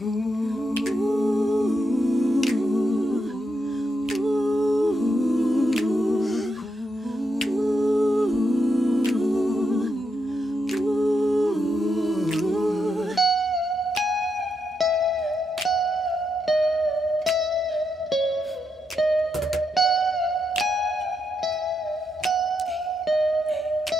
Niggas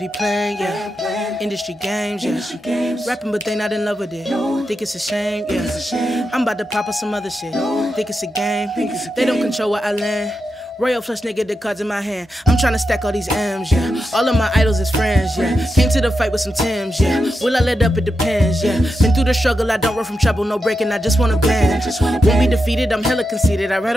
be playing, yeah. Industry games, yeah. Rapping, but they not in love with it. Think it's a shame, yeah. I'm about to pop up some other shit. Think it's a game. They don't control where I land. Royal flush nigga, the cards in my hand. I'm trying to stack all these M's, yeah. All of my idols is friends, yeah. Came to the fight with some Tims, yeah. Will I let up? It depends, yeah. Been through the struggle, I don't run from trouble, no breaking, I just wanna bend. Won't be defeated, I'm hella conceited. I ride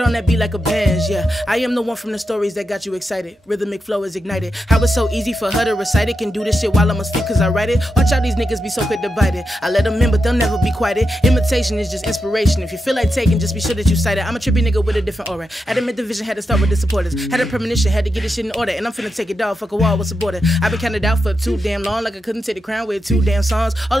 on that beat like a Benz, yeah. I am the one from the stories that got you excited. Rhythmic flow is ignited. How it's so easy for her to recite it. Can do this shit while I'm asleep cause I write it. Watch out, these niggas be so quick to bite it. I let them in, but they'll never be quieted. Imitation is just inspiration. If you feel like taking, just be sure that you cite it. I'm a trippy nigga with a different aura. At a mid division, had to start with the supporters. Had a premonition, had to get this shit in order. And I'm finna take it down, fuck a wall, what's the border? I've been counted out for too damn long, like I couldn't take the crown with two damn songs. All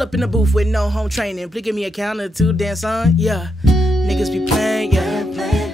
up in the booth with no home training. Please give me a count of two damn songs, yeah. Niggas be playing, yeah.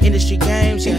Industry games, yeah.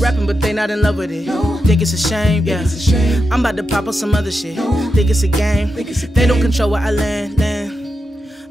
Rapping, but they not in love with it. Think it's a shame, yeah. I'm about to pop up some other shit. Think it's a game. They don't control where I land, land.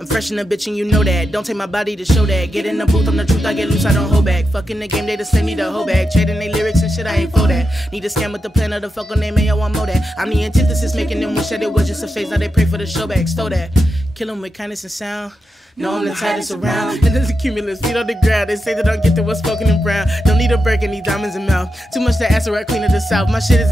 I'm fresh in the bitch and you know that. Don't take my body to show that. Get in the booth, I'm the truth, I get loose, I don't hold back. Fucking the game, they just send me the whole bag. Trading they lyrics and shit, I ain't for that. Need to scam with the plan of the fuck on and yo, want more that. I'm the antithesis, making them wish that it was just a phase. Now they pray for the show back, stole that. Kill them with kindness and sound. No, I'm the tightest around. And there's a cumulus, feet on the ground. They say that I don't get to what's spoken in brown. Don't need a break, need diamonds in mouth. Too much to ask right clean of the south. My shit is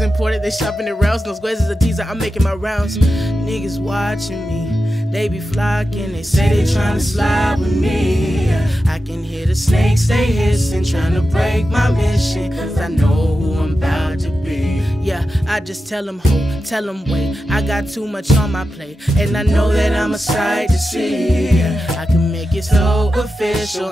imported, they shopping it rounds. No squares is a teaser, I'm making my rounds. Niggas watching me. They be flocking, they say they tryna slide with me. I can hear the snakes, they hissing, trying to break my mission. Cause I know who I'm about to be. Yeah, I just tell them ho, tell them wait. I got too much on my plate, and I know that I'm a sight to see. I can make it so official,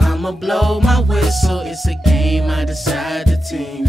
I'ma blow my whistle. It's a game, I decide the team.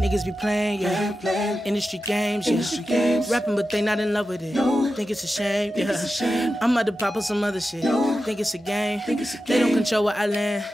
Yeah, yeah. Niggas be playing, yeah. playing. Industry games, yeah. Industry games. Rapping, but they not in love with it. No. Think it's a shame, Think yeah. it's a shame. I'm about to pop up some other shit. No. Think it's a game. Think it's a They don't control where I land.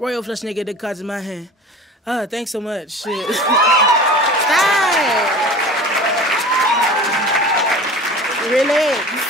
Royal flush nigga, the cards in my hand. Ah, thanks so much. Shit. Stop. Relax.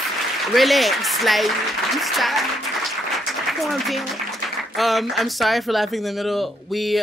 Relax. Like, you stop. Come on, Pink. Um, I'm sorry for laughing in the middle. We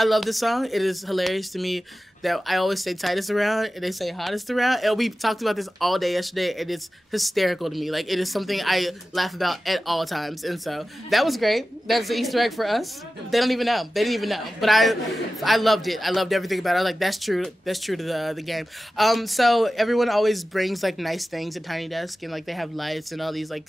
I love this song. It is hilarious to me that I always say tightest around and they say hottest around. And we talked about this all day yesterday, and it's hysterical to me. Like it is something I laugh about at all times. And so that was great. That's an Easter egg for us. They don't even know. They didn't even know. But I I loved it. I loved everything about it. I was like, that's true. That's true to the the game. Um, so everyone always brings like nice things at Tiny Desk and like they have lights and all these like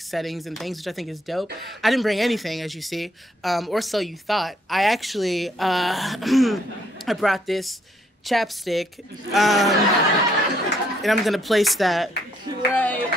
settings and things, which I think is dope. I didn't bring anything, as you see, um, or so you thought. I actually uh, I brought this chapstick, um, and I'm gonna place that right.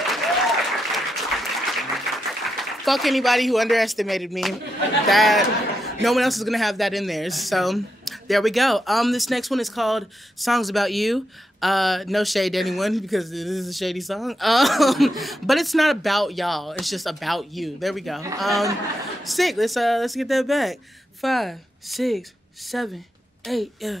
Fuck anybody who underestimated me. That no one else is gonna have that in theirs. So there we go. Um, this next one is called "Songs About You." Uh, no shade to anyone because it is a shady song. Um, but it's not about y'all. It's just about you. There we go. Um, sick. Let's uh, let's get that back. Five, six, seven, eight. Yeah.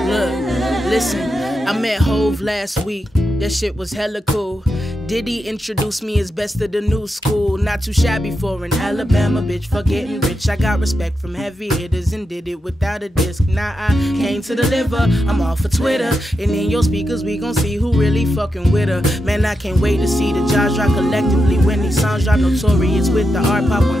Look, listen, I met Hov last week. That shit was hella cool. Diddy introduced me as best of the new school. Not too shabby for an Alabama bitch for getting rich. I got respect from heavy hitters and did it without a disc. Now I came to deliver. I'm all for Twitter. And in your speakers, we gon' see who really fucking with her. Man, I can't wait to see the jaws drop collectively when these songs drop notorious with the art pop on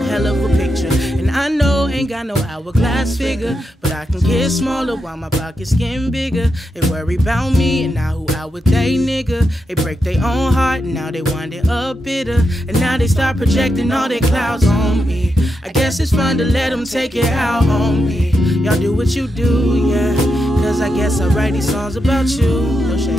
hell of a picture. And I know ain't got no hourglass figure, but I can get smaller while my pockets getting bigger. They worry about me and now who out with they nigga. They break their own heart now they wind it up bitter. And now they start projecting all their clouds on me. I guess it's fun to let them take it out on me. Y'all do what you do, yeah. Cause I guess I write these songs about you. No shame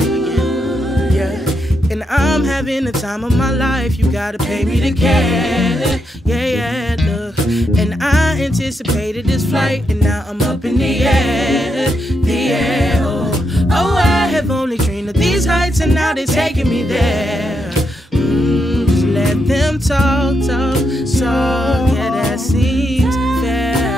again, yeah. And I'm having the time of my life. You gotta pay me to care. Yeah, yeah, look. And I anticipated this flight, and now I'm up in the air. The air. Oh, oh I have only dreamed of these heights, and now they're taking me there. Mm, just let them talk, talk, talk. Yeah, that seems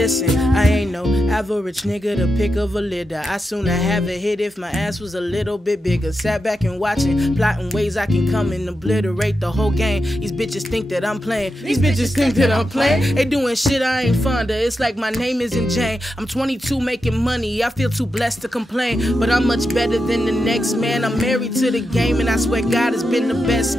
listen, I ain't no average nigga to pick of a litter. I sooner have a hit if my ass was a little bit bigger. Sat back and watching, plotting ways I can come and obliterate the whole game. These bitches think that I'm playing. These bitches think that I'm playing. They doing shit I ain't fond of. It's like my name isn't Jane. I'm 22 making money. I feel too blessed to complain, but I'm much better than the next man. I'm married to the game, and I swear God has been the best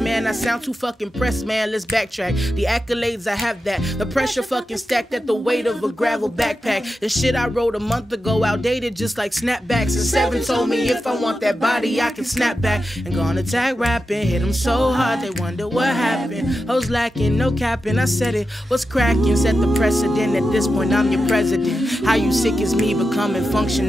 man. I sound too fucking pressed, man. Let's backtrack. The accolades I have that. The pressure fucking stacked at the weight of a gravel backpack. The shit I wrote a month ago, outdated just like snapbacks. And Seven told me if I want that body, I can snap back. And gonna tag rapping, hit them so hard, they wonder what happened. Hoes lacking, no capping, I said it. What's cracking? Set the precedent. At this point, I'm your president. How you sick as me, becoming function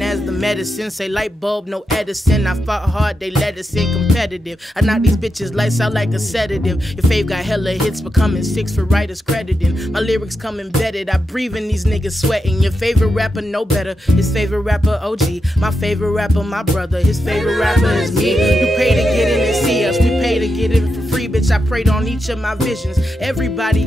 as the medicine. Say light bulb, no Edison. I fought hard, they let us in competitive. I knock these bitches lights out like a sedative. Your fave got hella hits, becoming six for writers crediting. My lyrics come embedded. I breathe in these niggas sweating. Your favorite rapper, no better. His favorite rapper, OG. My favorite rapper, my brother. His favorite rapper is me. You pay to get in and see us. We pay to get in for free, bitch. I prayed on each of my visions. Everybody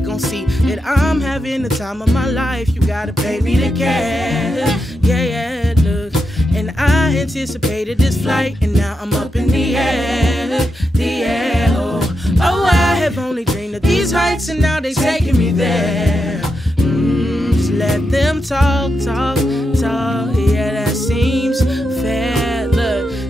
gon' see that I'm having the time of my life. You gotta pay me to care. Yeah, yeah, look. And I anticipated this flight, and now I'm up in the air, the air. Oh, oh I have only dreamed of these heights, and now they taking me there. Mm, let them talk, talk, talk. Yeah, that seems fair.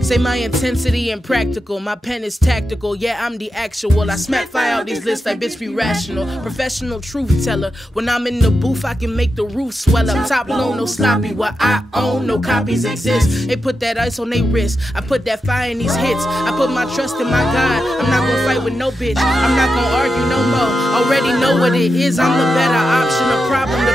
Say my intensity impractical, my pen is tactical. Yeah, I'm the actual. I smack fire out these lists like bitch be rational. Professional truth teller. When I'm in the booth, I can make the roof swell up. Top low, no sloppy. What I own, no copies exist. They put that ice on their wrist. I put that fire in these hits. I put my trust in my God. I'm not gonna fight with no bitch. I'm not gonna argue no more. Already know what it is. I'm the better option. A problem to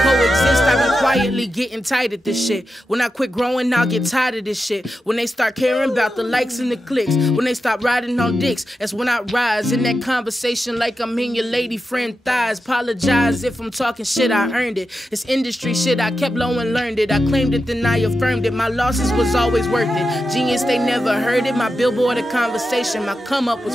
coexist. I've been quietly getting tired at this shit. When I quit growing, I'll get tired of this shit. When they start caring about the likes and the clicks. When they stop riding on dicks, that's when I rise in that conversation like I'm in your lady friend thighs. Apologize if I'm talking shit, I earned it. It's industry shit, I kept low and learned it. I claimed it, then I affirmed it. My losses was always worth it. Genius, they never heard it. My billboard of conversation, my come up was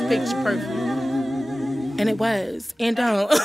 picture perfect. And it was. And don't. and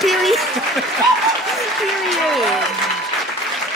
period. period.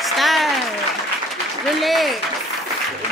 Stop. Relax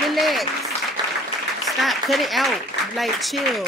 relax. Stop, cut it out. Like, chill.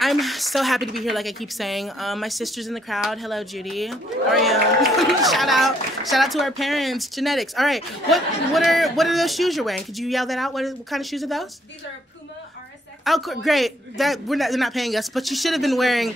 I'm so happy to be here, like I keep saying. Um, my sister's in the crowd. Hello, Judy. How are you? shout out, shout out to our parents. Genetics. All right. What what are what are those shoes you're wearing? Could you yell that out? What, are, what kind of shoes are those? These are Puma RSX. Oh, great. That we're not they're not paying us, but you should have been wearing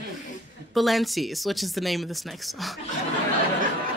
Balenci's, which is the name of this next song.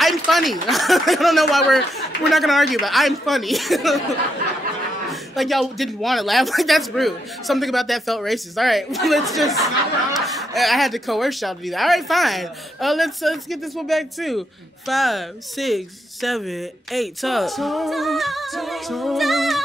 I'm funny. I don't know why we're we're not gonna argue. It. I'm funny. like y'all didn't want to laugh. Like that's rude. Something about that felt racist. All right, let's just. I had to coerce y'all to do that. All right, fine. Uh, let's uh, let's get this one back too. Five, six, seven, eight. Talk. talk, talk,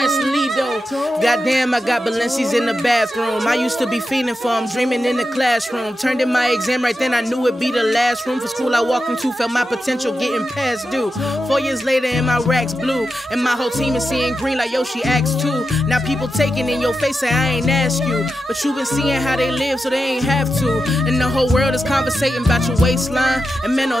That's Lido. Goddamn, I got Balenci's in the bathroom. I used to be fiending for them, dreaming in the classroom. Turned in my exam right then, I knew it'd be the last room for school I walked into. Felt my potential getting past due. Four years later, and my racks blue. And my whole team is seeing green like Yoshi acts too. Now people taking in your face say I ain't ask you. But you been seeing how they live, so they ain't have to. And the whole world is conversating about your waistline. And mental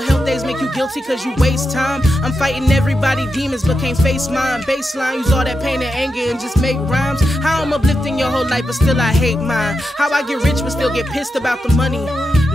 health days make you guilty cause you waste time. I'm fighting everybody, demons, but can't face mine. Baseline, use all that pain and anger and just make rhymes. How I'm uplifting your whole life, but still I hate mine. How I get rich, but still get pissed about the money.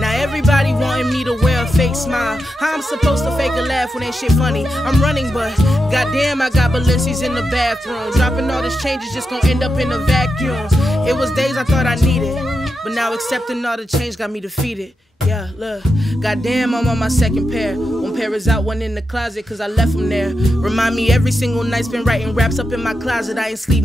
Now everybody wanting me to wear a fake smile. How I'm supposed to fake a laugh when ain't shit funny? I'm running, but goddamn, I got Balenci's in the bathroom. Dropping all this change is just gonna end up in a vacuum. It was days I thought I needed, but now accepting all the change got me defeated. Yeah, look, goddamn, I'm on my second pair. One pair is out, one in the closet, cause I left them there. Remind me every single night's been writing raps up in my closet. I ain't sleep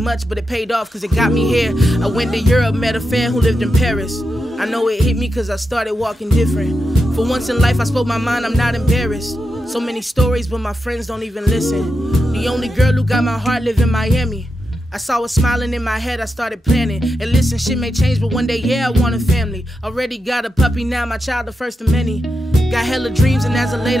much, but it paid off, cause it got me here. I went to Europe, met a fan who lived in Paris. I know it hit me, cause I started walking different. For once in life, I spoke my mind, I'm not embarrassed. So many stories, but my friends don't even listen. The only girl who got my heart live in Miami. I saw her smiling in my head, I started planning. And listen, shit may change, but one day, yeah, I want a family. Already got a puppy, now my child, the first of many. Got hella dreams, and as a late,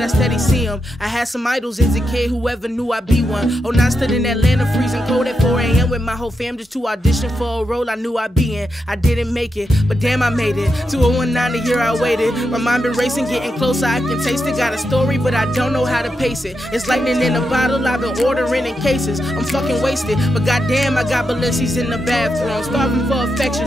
I steady see them. I had some idols as a kid, whoever knew I'd be one. Oh, now I stood in Atlanta, freezing cold at 4 a.m. with my whole fam just to audition for a role I knew I'd be in. I didn't make it, but damn, I made it. 2019, the year I waited. My mind been racing, getting closer, I can taste it. Got a story, but I don't know how to pace it. It's lightning in a bottle, I've been ordering in cases. I'm fucking wasted, but goddamn, I got Balenci's in the bathroom. Starving for affection,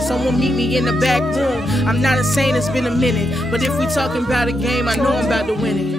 someone meet me in the back room. I'm not insane, it's been a minute, but if we talking about a game, I know I'm about to win it.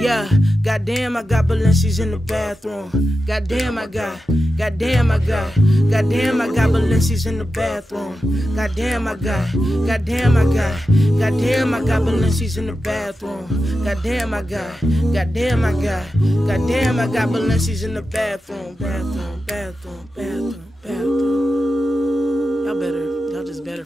Yeah, goddamn, I got Balenci's in the bathroom. Goddamn, I got, goddamn, I got, goddamn, I got Balenci's in the bathroom. Goddamn, I got, goddamn, I got, goddamn, I got Balenci's in the bathroom. Goddamn, I got, goddamn, I got, goddamn, I got Balenci's in the bathroom. Bathroom, bathroom, bathroom, bathroom. Y'all better, y'all just better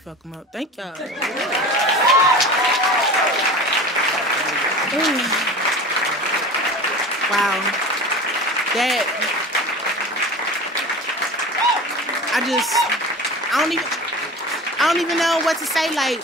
fuck them up. Thank y'all. Wow. That I just I don't even I don't even know what to say. Like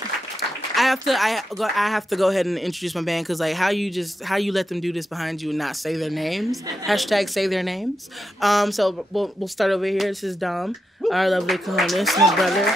I have to I go I have to go ahead and introduce my band because like how you just how you let them do this behind you and not say their names. Hashtag say their names. Um so we'll we'll start over here. This is Dom, our lovely cojones, my brother.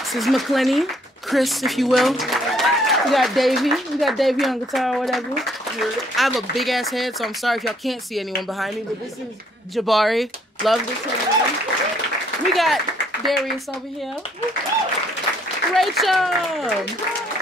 This is McClenny, Chris, if you will. We got Davey. We got Davey on guitar or whatever. I have a big ass head, so I'm sorry if y'all can't see anyone behind me, but this is Jabari. Love this one. We got Darius over here. Rachel.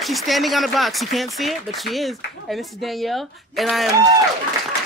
She's standing on a box. You can't see it, but she is. And this is Danielle. And I am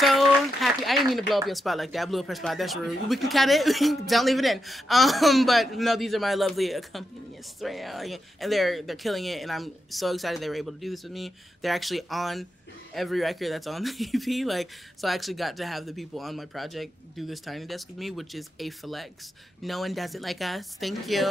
so happy. I didn't mean to blow up your spot like that. I blew up her spot. That's rude. We can cut it. Don't leave it in. Um, but no, these are my lovely accompanists and they're they're killing it. And I'm so excited they were able to do this with me. They're actually on every record that's on the EP. Like, so I actually got to have the people on my project do this tiny desk with me, which is a flex. No one does it like us. Thank you.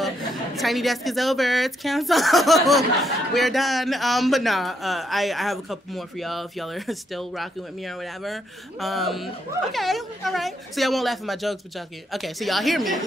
tiny desk is over. It's canceled. We're done. Um, but nah, uh, I, I have a couple more for y'all if y'all are still rocking with me or whatever. Um, okay, all right. So y'all won't laugh at my jokes, but y'all can. Okay, so y'all hear me.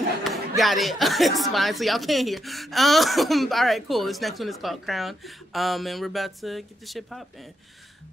Got it. it's fine. So y'all can't hear. Um, all right, cool. This next one is called Crown, um, and we're about to get the shit popping.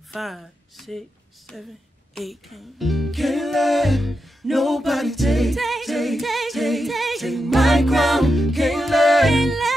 Five, six, seven, eight. Can't let nobody take, take, take, take, take my crown. Can't let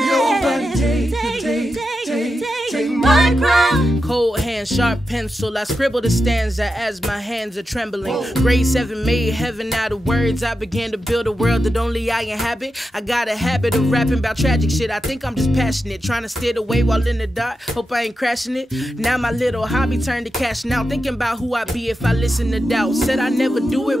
nobody take, take, take, take my crown. Cold hand, sharp pencil. I scribble the stanza as my hands are trembling. Grade seven made heaven out of words. I began to build a world that only I inhabit. I got a habit of rapping about tragic shit. I think I'm just passionate, trying to steer the way while in the dark. Hope I ain't crashing it. Now my little hobby turned to cash now. Thinking about who I'd be if I listen to doubt. Said I never do it,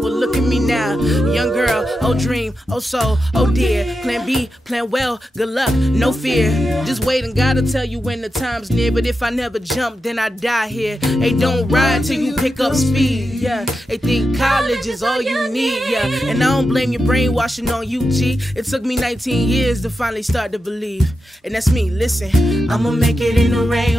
well look at me now. Young girl, oh dream, oh soul, oh dear. Plan B, plan well, good luck, no fear. Just wait and gotta tell you when the time's near. But if I never jump, then I die here. They don't ride till you pick up speed. Yeah, they think college is all you need. Yeah, and I don't blame your brainwashing on you, G. It took me 19 years to finally start to believe. And that's me, listen. I'ma make it in the rain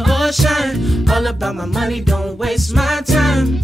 or shine. All about my money, don't waste my time.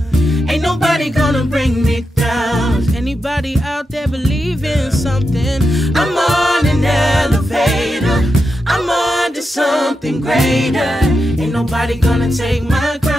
Ain't nobody gonna bring me down. Anybody out there believe in something? I'm on an elevator. I'm on to something greater. Ain't nobody gonna take my crown.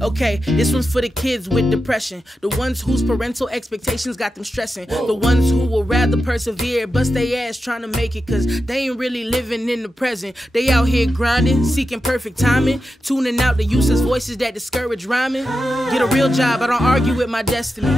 Okay, this one's for the kids with depression. The ones whose parental expectations got them stressing. The ones who will rather persevere, bust their ass trying to make it, cause they ain't really living in the present. They out here grinding, seeking perfect timing, tuning out the useless voices that discourage rhyming. Get a real job, I don't argue with my destiny.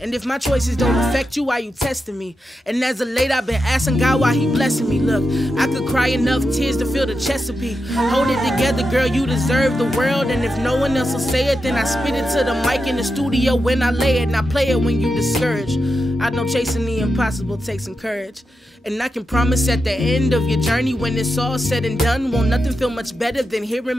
And if my choices don't affect you, why you testing me? And as of late, I've been asking God why He blessing me. Look, I could cry enough tears to fill the Chesapeake. Hold it together, girl, you deserve the world. And if no one else will say it, then I spit it to the mic in the studio when I lay it, and I play it when you discouraged. I know chasing the impossible takes some courage. And I can promise at the end of your journey, when it's all said and done, won't nothing feel much better than hearing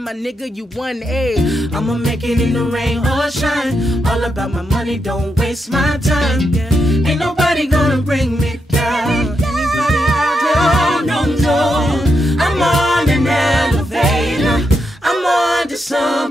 my nigga, you won, A. I'ma make it in the rain or shine. All about my money, don't waste my time. Ain't nobody gonna bring me down. Out? No, no.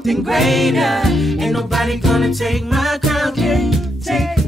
Something greater. Ain't nobody gonna take my crown. Can't take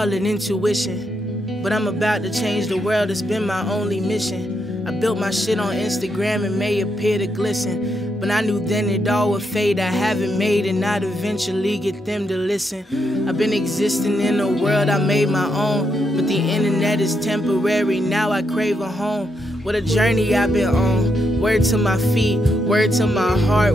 Call it intuition. But I'm about to change the world, it's been my only mission. I built my shit on Instagram and may appear to glisten. But I knew then it all would fade. I haven't made and I'd eventually get them to listen. I've been existing in a world I made my own. But the internet is temporary, now I crave a home. What a journey I've been on. Word to my feet, word to my heart,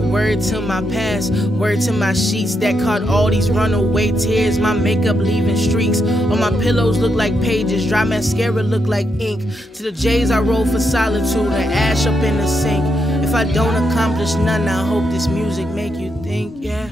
word to my past, word to my sheets that caught all these runaway tears. My makeup leaving streaks. On my pillows look like pages, dry mascara look like ink. To the J's I roll for solitude and ash up in the sink. If I don't accomplish none, I hope this music make you think, yeah.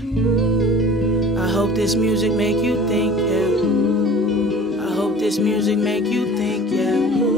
I hope this music make you think, yeah. I hope this music make you think, yeah.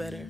Better.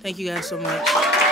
Thank you guys so much.